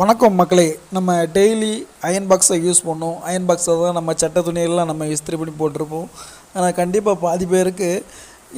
வணக்கம் மக்களே. நம்ம டெய்லி அயன் பாக்ஸை யூஸ் பண்ணோம். அயன் பாக்ஸை தான் நம்ம சட்ட துணியெல்லாம் நம்ம இஸ்திரி பண்ணி போட்டிருப்போம். ஆனால் கண்டிப்பாக பாதி பேருக்கு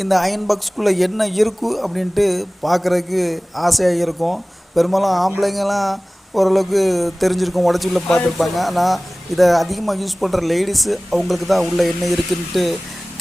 இந்த அயன் பாக்ஸ்க்குள்ளே என்ன இருக்குது அப்படின்ட்டு பார்க்குறதுக்கு ஆசையாக இருக்கும். பெரும்பாலும் ஆம்பளைங்கெல்லாம் ஓரளவுக்கு தெரிஞ்சிருக்கும் உடச்சி உள்ள பார்த்துருப்பாங்க. ஆனால் இதை அதிகமாக யூஸ் பண்ணுற லேடிஸு அவங்களுக்கு தான் உள்ளே என்ன இருக்குன்ட்டு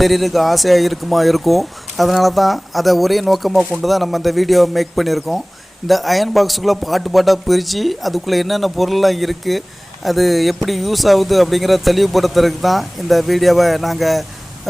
தெரியறதுக்கு ஆசையாக இருக்குமா இருக்கும். அதனால தான் அதை ஒரே நோக்கமாக கொண்டு தான் நம்ம இந்த வீடியோவை மேக் பண்ணியிருக்கோம். இந்த அயன் பாக்ஸுக்குள்ளே பாட்டு பாட்டாக பிரித்து அதுக்குள்ளே என்னென்ன பொருள்லாம் இருக்குது அது எப்படி யூஸ் ஆகுது அப்படிங்கிற தெளிவுபடுத்துறதுக்கு தான் இந்த வீடியோவை நாங்கள்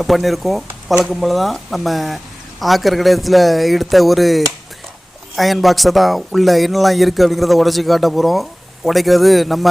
பண்ணியிருக்கோம். வழக்கம் போல் தான் நம்ம ஆக்கர் கடையத்தில் எடுத்த ஒரு அயன் பாக்ஸை தான் உள்ளே என்னெல்லாம் இருக்குது அப்படிங்கிறத உடச்சி காட்ட போகிறோம் உடைக்கிறது நம்ம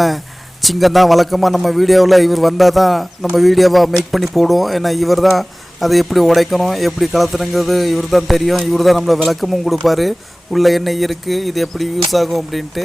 சிங்கம் தான். வழக்கமாக நம்ம வீடியோவில் இவர் வந்தால் தான் நம்ம வீடியோவாக மேக் பண்ணி போடுவோம். ஏன்னா இவர் தான் அதை எப்படி உடைக்கணும் எப்படி கலத்துறங்கிறது இவர் தான் தெரியும். இவர் தான் நம்மளை விளக்கமும் கொடுப்பாரு. உள்ளே என்ன இருக்குது இது எப்படி யூஸ் ஆகும் அப்படின்ட்டு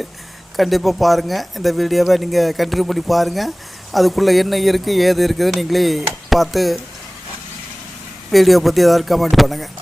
கண்டிப்பாக பாருங்கள் இந்த வீடியோவை நீங்கள் கண்டினியூ பண்ணி பாருங்கள் அதுக்குள்ளே என்ன இருக்குது ஏது இருக்குது நீங்களே பார்த்து வீடியோ பற்றி ஏதாவது கமெண்ட் பண்ணுங்கள்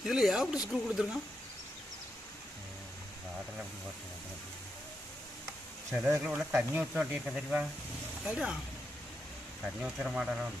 இதில் எப்படி ஸ்க்ரூ கொடுத்துருக்கான் வாட்டரில் அப்படி போட்டு சில இதில் உள்ள தண்ணி ஊற்ற வேண்டியிருக்க தெரியுமா அப்படியா தண்ணி ஊற்றுற மாடலும்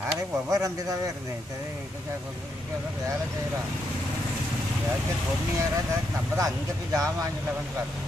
நானே ஒவ்வொரு நம்பிதாவே இருந்தேன் சரி இதுக்காக வேலை செய்கிறான் ஏதாச்சும் பொண்ணு யாராவது நம்ம தான் அங்கே போய் ஜாமான் வாங்கில வந்து பார்த்தோம்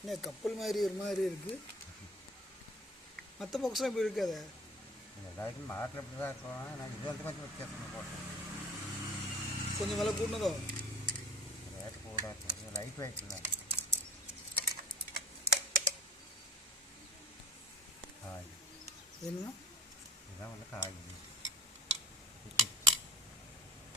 என்ன கப்பல் மாதிரி ஒரு மாதிரி இருக்குது மற்ற பாக்ஸ்லாம் இப்போ இருக்காதே? எல்லாருக்கும் மாட்டில் இப்படி தான் இருக்கும். நான் இது வந்து கொஞ்சம் வித்தியாசமாக போட்டேன் கொஞ்சம் விலை கூடதோ ரேட்டு கூட இருக்கும் லைட் வெயிட் இல்லை. காய். என்ன? இதுதான் வந்து காய்.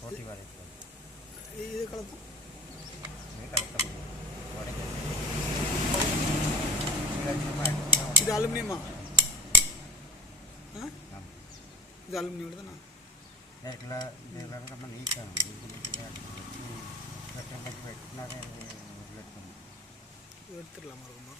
போட்டி வரைக்கும். இது கலப்போம் இது அலுமினியமா இது அலுமினியம் தானே நைட்டில் வெட்டினாலே எடுத்துடலாமா இருக்குமா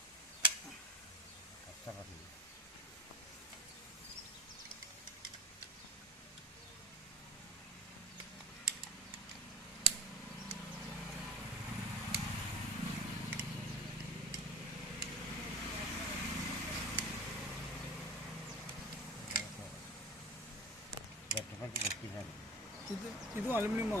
இது இதுவும் அலுமினியமா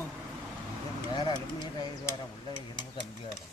இது வேறு அலுமினியம் இது வேறு உள்ள இரும்பு கம்பி வேறு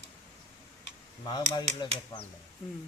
மாவு மாதிரி உள்ள வைப்பான்ல ம்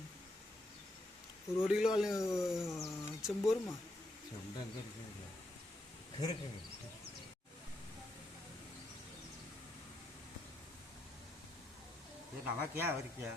ஒரு ஒரு கிலோ அலு செம்பு வருமா சொந்த எங்கே இருக்குது இருக்கு இது நமக்கியா அவருக்கியா